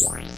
Wow.